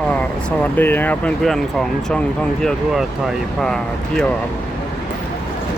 ก็สวัสดีนะครับเพื่อนๆของช่องท่องเที่ยวทั่วไทยพาเที่ยวครับ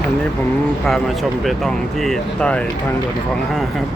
วันนี้ผมพามาชมเปตองที่ใต้ทางด่วนของห้าครับ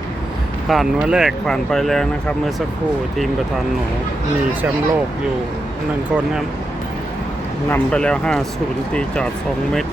ผ่านวันแรกผ่านไปแล้วนะครับ เมื่อสักครู่ทีมประธานหนูมีแชมป์โลกอยู่หนึ่งคนครับนำไปแล้ว 5-0 ตีจอด2เม็ด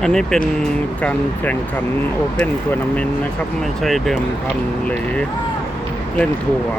อันนี้เป็นการแข่งขันโอเ n นทัวร์นาเมนต์นะครับ ไม่ใช่เดิมพันหรือเล่นทัวร์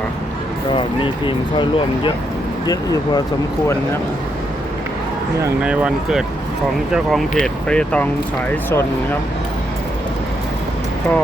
ก็มีทีมเข้าร่วมเยอะเยอะอยู่พอสมควรนะครับเนื่องในวันเกิดของเจ้าของเพจไปตองสายชนครับ ก็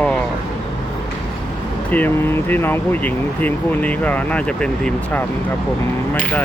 ทีมพี่น้องผู้หญิงทีมคู่นี้ก็น่าจะเป็นทีมชาติครับ ผมไม่ได้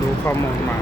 ดูข้อมูลมา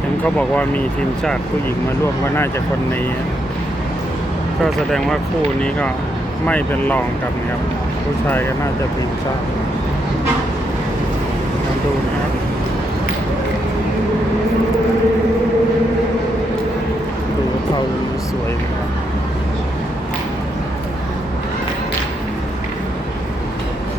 เห็นเขาบอกว่ามีทีมชาติผู้หญิงมาร่วมก็น่าจะคนนี้ ก็แสดงว่าคู่นี้ก็ไม่เป็นรองกันครับ ผู้ชายก็น่าจะทีมชาติ ดูนะ ดูเท่าสวยนะครับ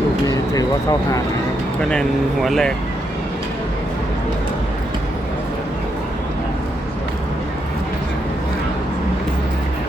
ลูนี่ถือว่าเข้าหาคะแนนหัวแรก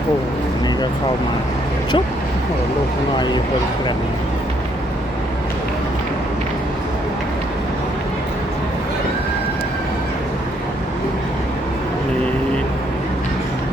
โอ้นี่ก็เข้ามา ชุบโอ้ ลูกน่อยเป็นแกลมนี่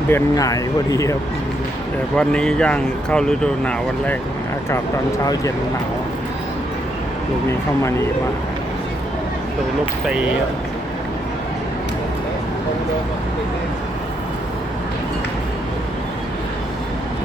เดือนหงายพอดีครับแต่วันนี้ย่างเข้าฤดูหนาววันแรก อากาศตอนเช้าเย็นหนาวลูกนี้เข้ามานี่มากดูลูกตีครับ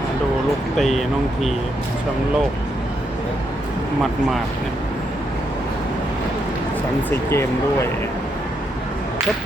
มา ดูลูกตีน้องทีแชมป์โลก หมัดหมาดเนี่ยสันสีเกมด้วยครับ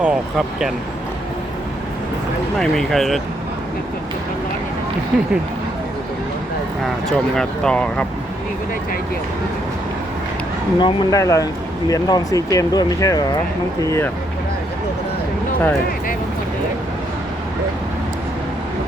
ออกครับแกน ไม่มีใครเลยอ่าชมกันต่อครับ นี่ก็ได้ใจเดียว น้องมันได้ละเหรียญทองซีเกมด้วยไม่ใช่เหรอ น้องทีอะ ใช่ ได้มาหมดเลย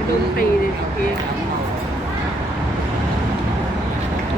ดูมันตีเลยเอง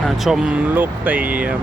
อ่าชมลูกตีครับ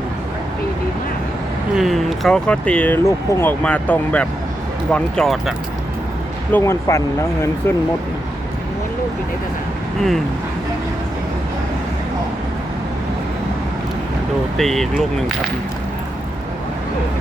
ตีดีมากอืมเขาก็ตีลูกพุ่งออกมาตรงแบบหวังจอดอะ ลูกมันปั่นแล้วเหินขึ้นหมดม้วนลูกอยู่ในสนามอืม ดูตีอีกลูกหนึ่งครับ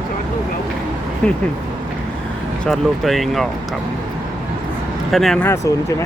ช็อตลูกแล้วช็อตลูกตัวเองออกครับคะแนน 5-0 ใช่ไหม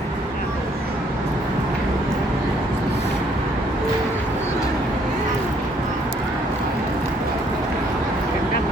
เป็นดั้ง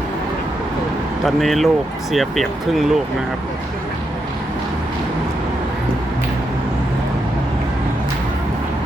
ตอนนี้ลูกเสียเปรียบครึ่งลูกนะครับ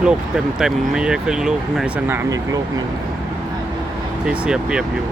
ลูกเต็มๆไม่ใช่ครึ่งลูกในสนามอีกลูกหนึ่งที่เสียเปรียบอยู่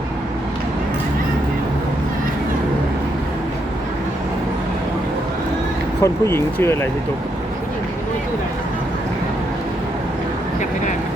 คนผู้หญิงชื่ออะไรพี่ตุ๊กผู้หญิงไม่รู้ชื่ออะไรจำไม่ได้นะ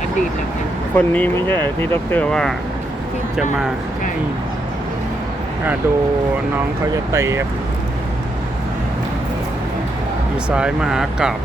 อดีตอะคนนี้ไม่ใช่ที่ด็อกเตอร์ว่าจะมาใช่ อืมอ่าดูน้องเขาจะเตะครับอยู่ซ้ายมาหากลับ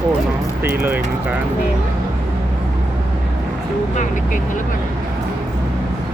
โอ้น้องตีเลยเหมือนกันดูมากเลยเก่งกันแล้วมัน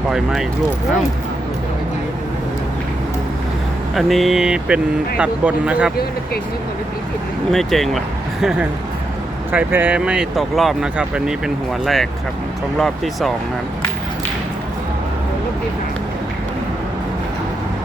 ปล่อยมาอีกลูกเอ้าอันนี้เป็นตัดบนนะครับเยอะเลยเก่งไม่หมดเลยตีผิดเลยไม่เจ๋งว่ะ ใครแพ้ไม่ตกรอบนะครับ อันนี้เป็นหัวแรกครับ ของรอบที่สองนะครับ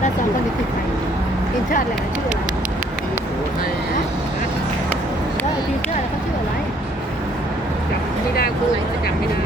ลูกดีมากแล้วสองคนนี้คือใครทีมชาติอะไรชื่ออะไรแล้วทีมชาติเขาชื่ออะไรจำไม่ได้คู่จะจำไม่ได้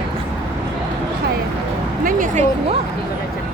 ใครไม่มีใครรู้จริงอะไรจะโ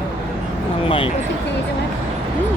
น้องใหม่โอซีจีใช่ไหมอืม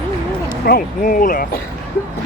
อืมรู้กันเอ้างูเหรอ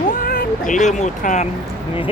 ว้านไปอย่าลืมอุทานนี่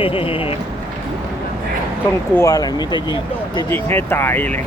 ต้องกลัวอะไรมีแต่ยิงจะยิงให้ตายเลย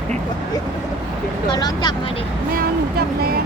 ขอลองจับมาดิ ไม่เอาหนูจับแรง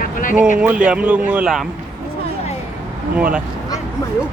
อะจับอะไรงูงูเหลือมลุงงูหลามไม่ใช่อะไรงูอะไรอะไม่รู้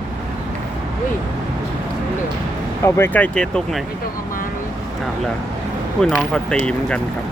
อุ้ยเหลือเอาไปใกล้เจตุกหน่อยไม่ต้องเอามาเลยอ้าวเหรออุ้ยน้องเขาตีเหมือนกันครับ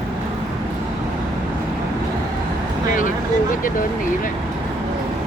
แม่เห็นกูก็จะเดินหนีเลย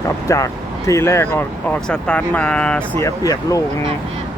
กลับจากที่แรกออกออกสตาร์ทมาเสียเปรียบลูก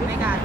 ไม่กัด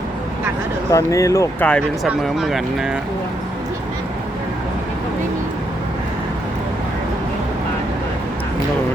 กัดแล้วเดี๋ยวตอนนี้ลูกกลายเป็นเสมอเหมือนนะฮะไม่มี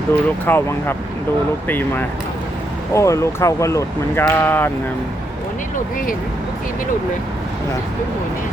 ดูดูลูกเข้าบ้างครับ ดูลูกตีมา โอ้ลูกเข้าก็หลุดเหมือนกันนะโอ้นี่หลุดให้เห็นทุกทีไม่หลุดเลยนะขึ้นหัวเนี่ย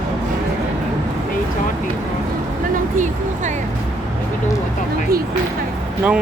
มีช็อตดีช็อตแล้วน้องทีคู่ใครอะเดี๋ยวไปดูหัวต่อน้องไปทีคู่ใครน้อง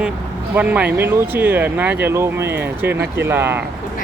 วันใหม่ไม่รู้ชื่อ น่าจะรู้ไหมชื่อนักกีฬาคุณไหน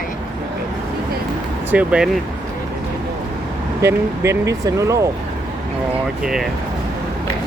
ที่เป็นชื่อเบนซ์เบนซ์เบนซ์วิษณุโลกอ๋อโอเค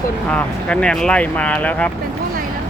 คนอะคะแนนไล่มาแล้วครับ เป็นเท่าไหร่แล้ว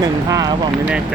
หนึ่งห้าครับผมไม่แน่ใจ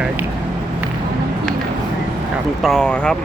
ครับต่อครับ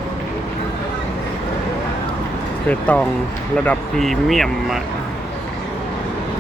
เปตองระดับพรีเมียมอะ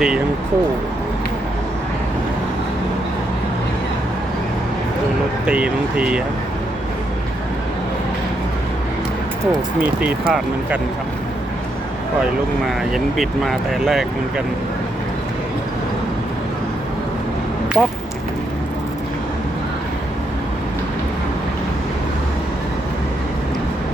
ดีทั้งคู่ดูลูกตีน้งทีครับโอ้มีตีพลาดเหมือนกันครับ ปล่อยลงมาเห็นบิดมาแต่แรกเหมือนกัน ป๊อก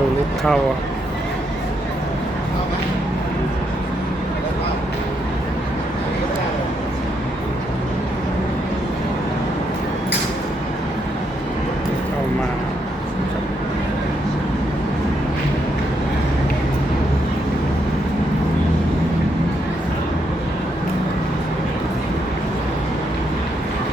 ดูลูก เข้าเข้ามา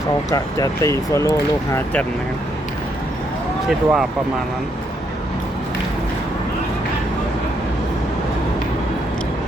เขากะจะตีโซโล่ลูกหาจันทร์นะครับ คิดว่าประมาณนั้น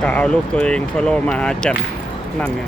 กะเอาลูกตัวเองโฟโลมาหาจันทร์นั่นไง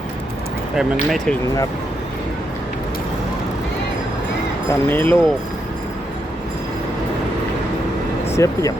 แต่มันไม่ถึงครับ ตอนนี้ลูก เสียเปรียบ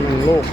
หนึ่งลูก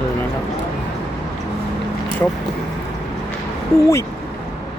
ดูนะครับชบอุ้ย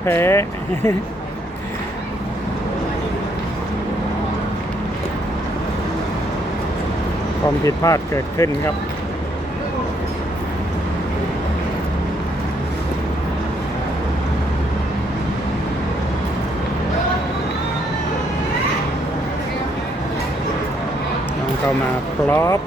แพ้ ความผิดพลาดเกิดขึ้นครับ น้องเข้ามาพลอป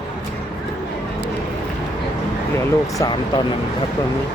เหลือลูกสามต่อหนึ่งครับตรงนี้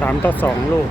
สามต่อสองลูก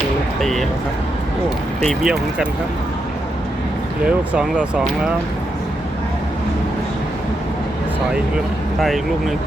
ดูลูกตีแล้วครับ โอ้ ตีเบี้ยวเหมือนกันครับ เหลือลูกสองต่อสองแล้ว สอยอีกลูกตายอีกลูกหนึ่ง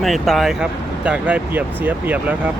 ไม่ตายครับ จากได้เปรียบเสียเปรียบแล้วครับ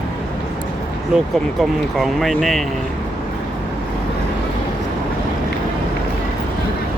ลูกกลมๆของไม่แน่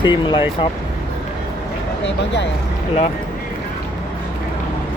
ทีมอะไรครับเอบางใหญ่อะแล้ว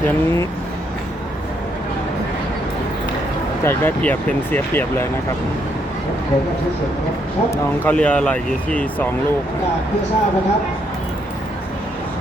ยันจากได้เปรียบเป็นเสียเปรียบเลยนะครับ ผมก็ชุดเสร็จครับครับน้องเขาเรียอะไรอยู่ที่สองลูกประกาศเพื่อทราบนะครับ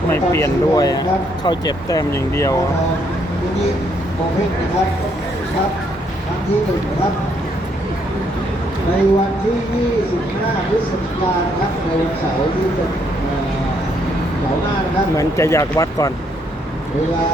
ไม่เปลี่ยนด้วยอะเข้าเจ็บแต้มอย่างเดียวทางยูนิโอเพนนะครับครับครั้งที่หนึ่งนะครับ ในวันที่ 25พฤศจิกายนนะครับในวันเสาร์ที่เป็นเอ่อเสาร์หน้านะครับเหมือนจะอยากวัดก่อน เวลา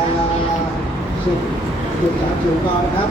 10จุด30นนะครับ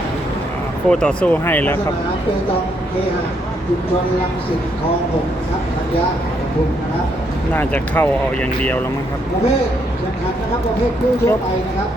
คู่ต่อสู้ให้แล้วครับสนามเปตองเคหะชุมชนลังสิตคลองหกนะครับธัญญาขอบคุณนะครับ น่าจะเข้าเอาอย่างเดียวแล้วมั้งครับ ประเภทแข่งขันนะครับ ประเภทคู่ทั่วไปนะครับ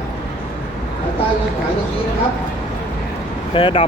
ภายใต้เงื่อนไขอย่างนี้นะครับ แพ้ด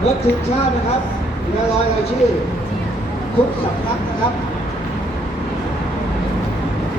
เงินทีมชาตินะครับเรือลอยรายชื่อ ทุกสำนักนะครับ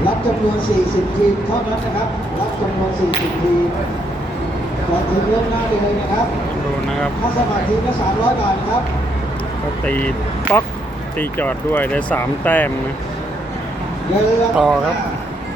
รับจำนวน 40 ทีมเท่านั้นนะครับ รับจำนวน 40 ทีม ก่อนถึงเริ่มหน้าเลยนะครับำดูนะครับค่าสมัครทีมละ300บาทนะครับเขาตีป๊อกตีจอดด้วยได้สามแต้มนะเรือต่อครับ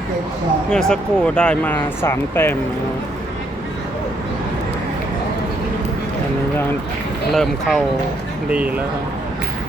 เป็นสองเมื่อสักครู่ได้มาสามแต้มนะครับอันนี้ก็เริ่มเข้าดีแล้วครับ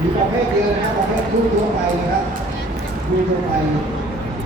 มีประเภทเดียวนะครับประเภทคู่ทั่วไปนะครับคู่ทั่วไป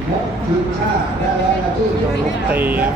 และทีมชาติและรายชื่อโดนลูกตีของทีมได้เลยนะครับ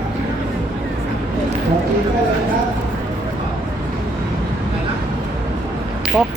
ป๊อก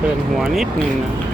เดินหัวนิดนึงนะ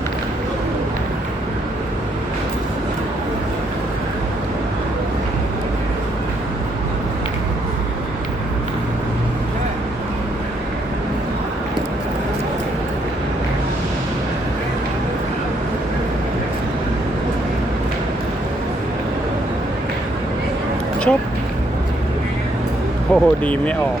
ดีไม่ออก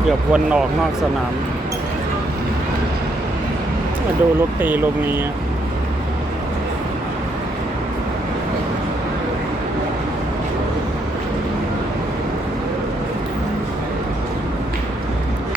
เกือบวนออกนอกสนาม มาดูลูกตีลูกนี้อะ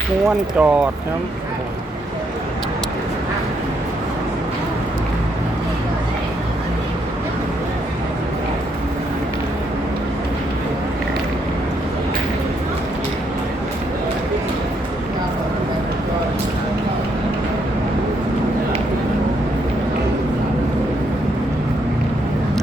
ม้วนจอดครับโอ้โห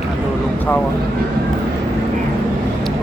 มาดูลุงเข้าอะ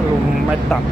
ลุงไม่ตัด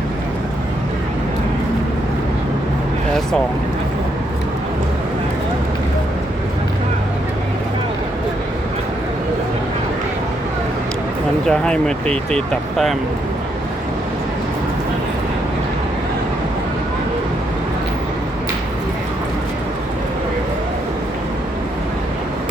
แพ้สอง มันจะ ให้มือตีตีตัดแต้ม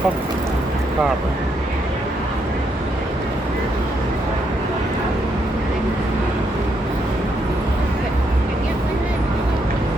ปั๊บพลาดไป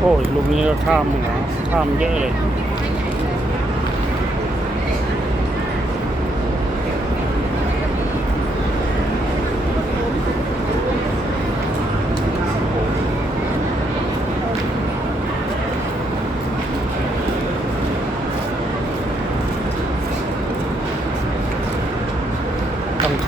โอ้ยลูกนี้ก็ข้ามหัวข้ามเยอะเลย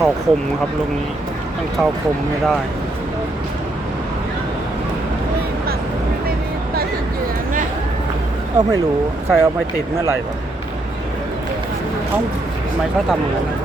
เข้าคมครับลูกนี้ต้องเข้าคมให้ได้ปลาสุดเหลืออะเออไม่รู้ใครเอาไปติดเมื่อไหร่วะเอ้าทำไมเขาทำอย่างนั้นนะ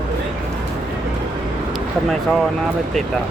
ทำไมเขาหน้าไปติดอะ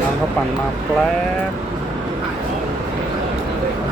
น้องเขาปั่นมาแป๊บ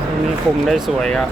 ทีนี้คุมได้สวยครับ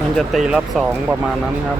มันจะตีรับสองประมาณนั้นครับ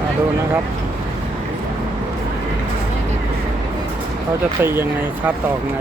มาดูนะครับ เขาจะตียังไงคัดออกไง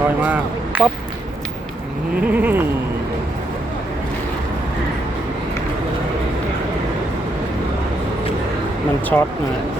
ลอยมาปั๊บอืมมันช็อตนะ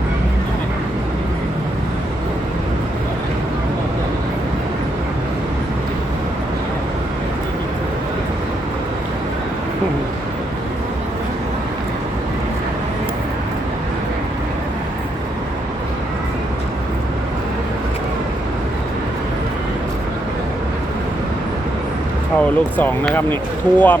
ลูกสองนะครับนี่ท่วม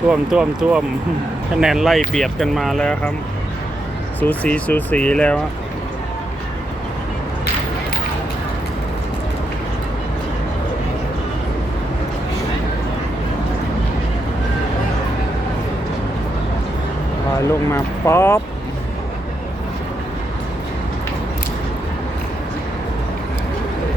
ท่วมท่วมท่วมคะแนนไล่เบียดกันมาแล้วครับ สูสีสูสีแล้วอะลอยลงมาป๊อป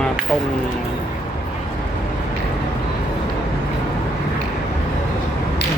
มาตรง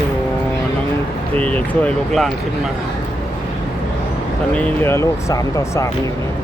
ดูน้องทีจะช่วยลูกล่างขึ้นมา ตอนนี้เหลือลูกสามต่อสามอยู่นะ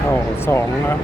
โอ้สองแล้ว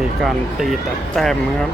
มีการตีตัดแต้มครับ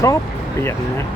ชอบเปลี่ยนนะ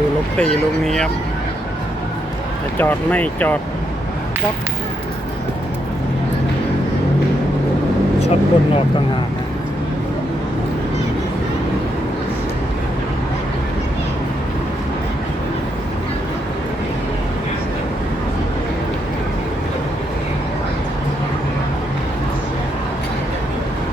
ดูลูกตีลูกนี้ครับจะจอดไม่จอดป๊อกช็อตบนออกต่างหากนะ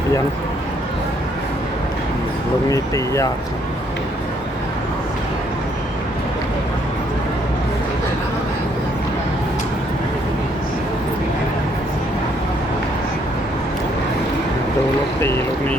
เพียนลูกนี้ตียากครับ ดูลูกตีลูกนี้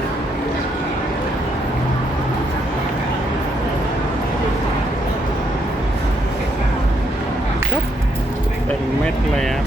ครับ เป็นเม็ดเลยครับ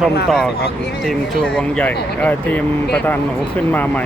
ชมต่อครับ ทีมชัววังใหญ่เออทีมประธานหนูขึ้นมาใหม่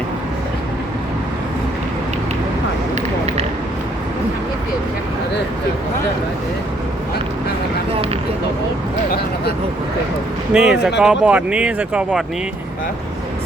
นี่สกอร์บอร์ดนี้สกอร์บอร์ดนี้ฮะ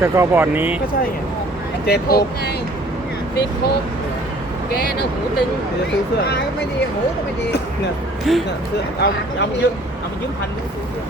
สกอร์บอร์ดนี้ก็ใช่ไงเจ็ดหหกกไงติดหก แกน่ะหูตึงเดี๋ยวจะซื้อเสื้อตาก็ไม่ดีหูก็ไม่ดีเนี่ยเนี่ยเสื้อเอาเอามายืมเอามายืมพันนึงซื้อเสื้อ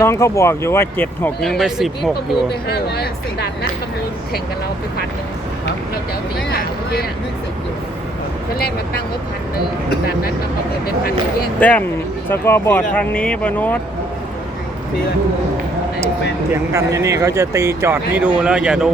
น้องเขาบอกอยู่ว่า 76 ยังไป 16 อยู่ ไปห้าร้อยดัดนัดประมูลแข่งกับเราไปพันหนึ่งฮะเราจะเอาสีขาวเมื่อกี้ตอนแรกเราตั้งไว้พันหนึ่งดัดนัดมาประมูลเป็นพันหนึ่งแยกแต้มสกอร์บอร์ดทางนี้ปนุษสีอะไรแมนเถียงกันอยู่นี่เขาจะตีจอดให้ดูแล้วอย่าดู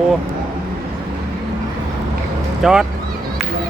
จอด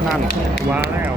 นั่นว่าแล้ว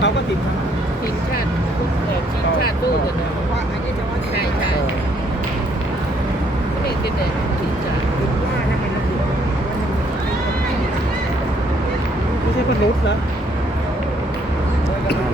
เขาก็ติดทีมชาติทุกเออทีมชาติตู้กันนะว่าใช่ใช่ไม่ติดเลยทีมชาติว่าถ้ามันระเบิดไม่ใช่มนุษย์นะ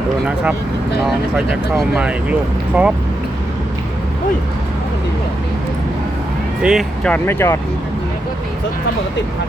ดูนะครับ น้องเขาจะเข้ามาอีกลูกครอบเฮ้ยดีจอดไม่จอด ตีถ้าเหมือนก็ติดพัน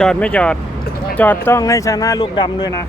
จอดไม่จอด จอดต้องให้ชนะลูกดำด้วยนะ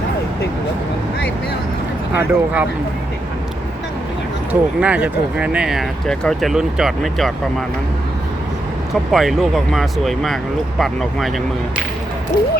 ใช่ติดอยู่แล้วอ่าดูครับ ถูกน่าจะถูกแน่ๆอะจะเขาจะลุ้นจอดไม่จอดประมาณนั้น เขาปล่อยลูกออกมาสวยมาก ลูกปั่นออกมาอย่างมือ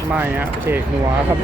ไม่อะเทกหัวครับ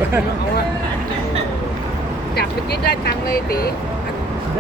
จับไปกินได้ตังค์เลยตี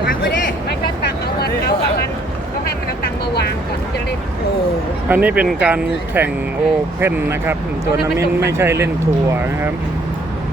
ตังค์ไปดิไม่ใช่ตังค์เอาวันเอาวันมันก็ ให้มันเอาตังค์มาวางก่อนถึงจะเล่นโอ้อันนี้เป็นการแข่งโอเพ่นนะครับตัวนามินไม่ใช่เล่นทัวร์นะครับ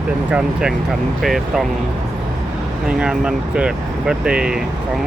เป็นการแข่งขันเปตองในงานมันเกิดเบิร์ตเดย์ของ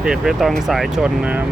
เขตเปตองสายชนนะครับ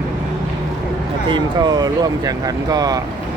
ทีมเข้าร่วมแข่งขันก็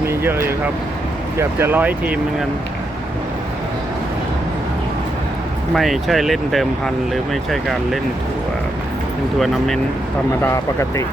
มีเยอะอยู่ครับเกือบจะร้อยทีมเหมือนกัน ไม่ใช่เล่นเดิมพันหรือไม่ใช่การเล่นทัวร์ เป็นทัวร์นาเมนต์ธรรมดาปกติ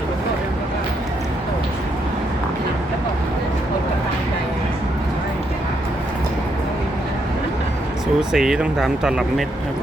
สูสีต้องถามตลับเม็ดครับ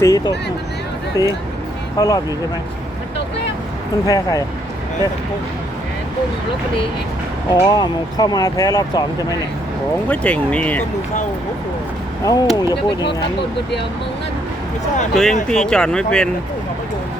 สีตกสีเข้ารอบอยู่ใช่ไหมมันตกแล้วมันแพ้ใครอะแพ้กุ้งลบบุรีไงอ๋อมันเข้ามาแพ้รอบสองใช่ไหมเนี่ยโอ้มันก็เจ๋งนี่ก็มือเข้าโอ้โห เอ้าอย่าพูดอย่างนั้นตะกนคนเดียวมึงนั่นไม่ใช่ตัวเองตีจอดไม่เป็น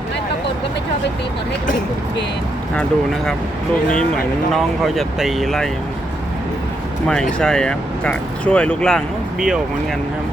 ไม่ตะกนก็ไม่ชอบไปตีหมดให้ให้กลุ่มเกมอ่าดูนะครับ ลูกนี้เหมือนน้องเขาจะตีไล่ไม่ใช่ครับกะช่วยลูกล่างเบี้ยวเหมือนกันครับ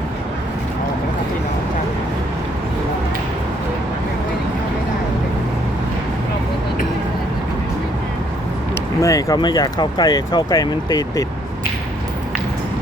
ไม่เขาไม่อยากเข้าใกล้ เข้าใกล้มันตีติด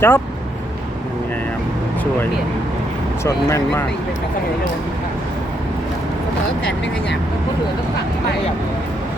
จับยั งไงครับช่วยชนแม่นมากเสมอกันไม่ขยับเพราะคนเหลือต้องสั่งไป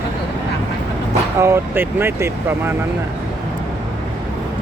คนเหลือต้องสั่งไปก็ต้องเอาติดไม่ติดประมาณนั้นน่ะ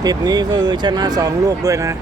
ติดนี้คือชนะสองลูกด้วยนะ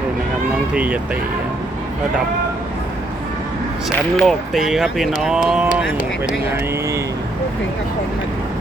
ดูนะครับน้องทีจะตีระดับแชมป์โลกตีครับพี่น้องเป็นไงพูดถึงกับคนมัน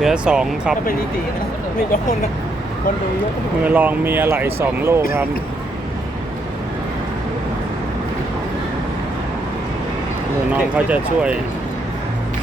เหลือสองครับ ก็เป็นนิตินะไม่โดนนะคนดูเยอะมือลองมีอะไรสองลูกครับดูน้องเขาจะช่วย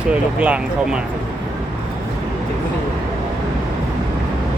ช่วยลูกหลังเข้ามา ถึงดี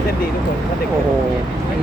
เล่นดีทุกคนถ้าเด็กโอ้โห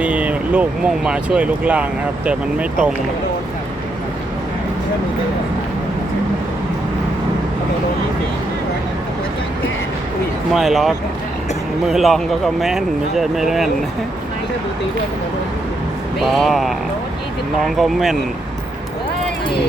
นี่ลูกมุ่งมาช่วยลูกล่างครับ แต่มันไม่ตรง โดนครับแค่มีเดียวโดนยี่สิบอุ้ย ไม่หรอก มือลองก็ก็แม่นไม่ใช่ไม่แม่นไม่ใช่ดูตีด้วยโดนยี่สิบป้าน้องเขาแม่นเฮ้ยอื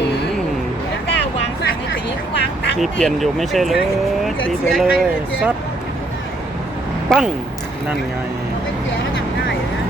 มจะกล้าวางตังค์ไอ้ตีวางตังค์ตีเปลี่ยนอยู่ไม่ใช่เลยตีไปเลยซัดปั้งนั่นไงเป็นเสียก็ทำได้นะ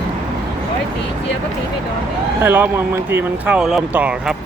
โอ้ยตีเชียร์ก็ตีไม่โดนเลยให้ล้อมบางทีมันเข้าเริ่มต่อครับ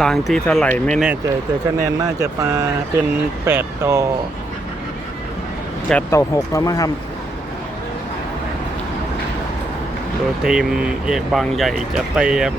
ลางที่เท่าไหร่ไม่แน่ใจแต่คะแนนน่าจะมาเป็นแปด ต่อแปดต่อหกแล้วมั้งครับดูทีมเอกบางใหญ่จะเตะ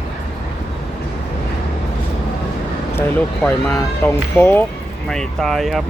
ใช้ลูกปล่อยมาตรงโป๊ะไม่ตายครับ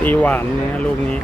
ตีหวานนะลูกนี้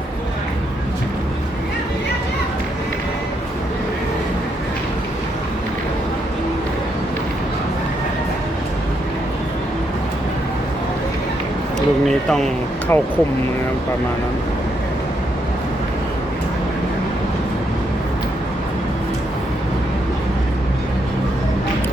ลูกนี้ต้องเข้าคุมนะครับประมาณนั้น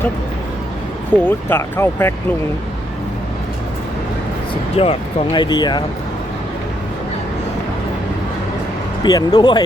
ครับโหกะเข้าแพ็คลุง สุดยอดของไอเดียครับ เปลี่ยนด้วย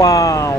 ว้าว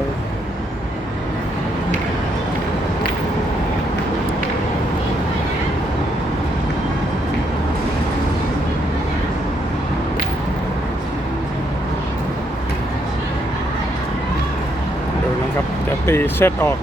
ดูนะครับ จะ ตีเช็ดออก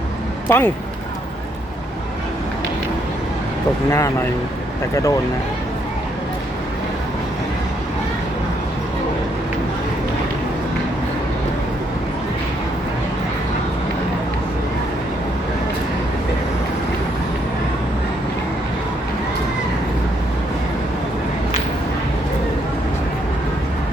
ปัง ตกหน้าหน่อยแต่ก็โดนนะ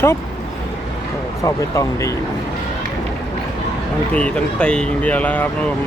ชอบโอ้ เข้าไปตองดีนะบางทีต้องตีอย่างเดียวแล้วครับผม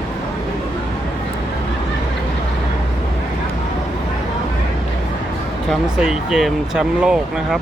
แชมป์สี่เกมแชมป์โลกนะครับ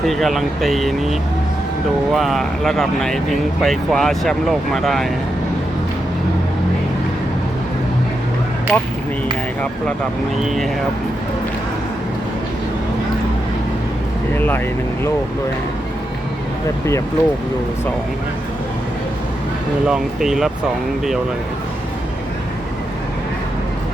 ที่กำลังตีนี้ดูว่าระดับไหนถึงไปคว้าแชมป์โลกมาได้ป๊อกนี่ไงครับ ระดับนี้ครับ ไหลหนึ่งโลกด้วยได้เปรียบโลกอยู่สองมีลองตีรับสองเดียวเลย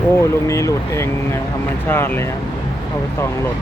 โอ้ลูกนี้หลุดเองธรรมชาติเลยครับเอาไปตองหลุด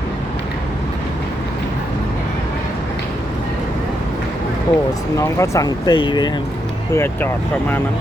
โอ้น้องเขาสั่งตีเลยครับเพื่อจอดประมาณนั้น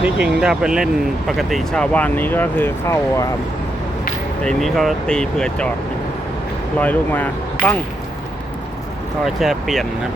ที่จริงถ้าเป็นเล่นปกติชาวบ้านนี้ก็คือเข้าครับแต่นนี้เขาตีเผื่อจอดลอยลูกมาปั้งก็แค่เปลี่ยนนะครับ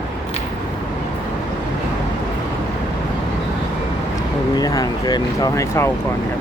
ลูกนี้ห่างเกินเขาให้เข้าก่อนครับ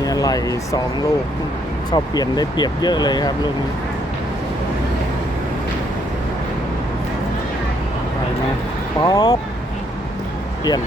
มีอะไรสองลูกเข้าเปลี่ยนได้เปรียบเยอะเลยครับลูกนี้ไปนะป๊อปเปลี่ยน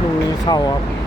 ลูกนี้เข้าครับ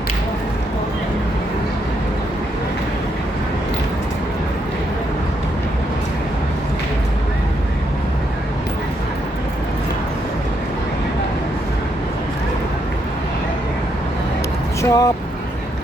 ชอบ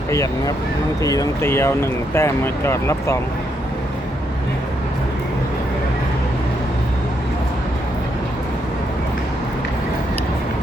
เปลี่ยนครับบางทีต้องตีเอาหนึ่งแต้มมาจอดรับสอง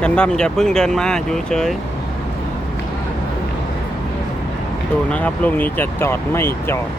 กันดั้มอย่าเพิ่งเดินมาอยู่เฉยดูนะครับลูกนี้จะจอดไม่จอด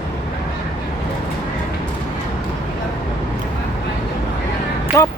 จบ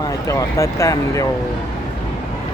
มาจอดได้แต้มเดียว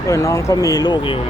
เออน้องก็มีลูกอยู่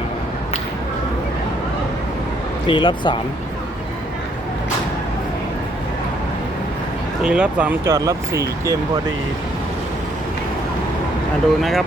ตีรับสามตีรับสามจอดรับสี่เกมพอดีมาดูนะครับ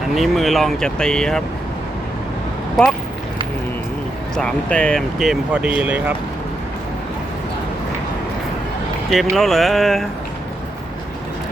อันนี้มือลองจะตีครับ ป๊อกสามแต้มเกมพอดีเลยครับ เกมแล้วเหรอ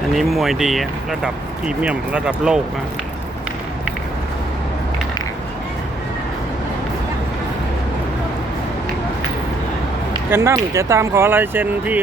อันนี้มวยดีระดับพรีเมียมระดับโลกนะ กันดั้มจะตามขอลายเซ็นพี่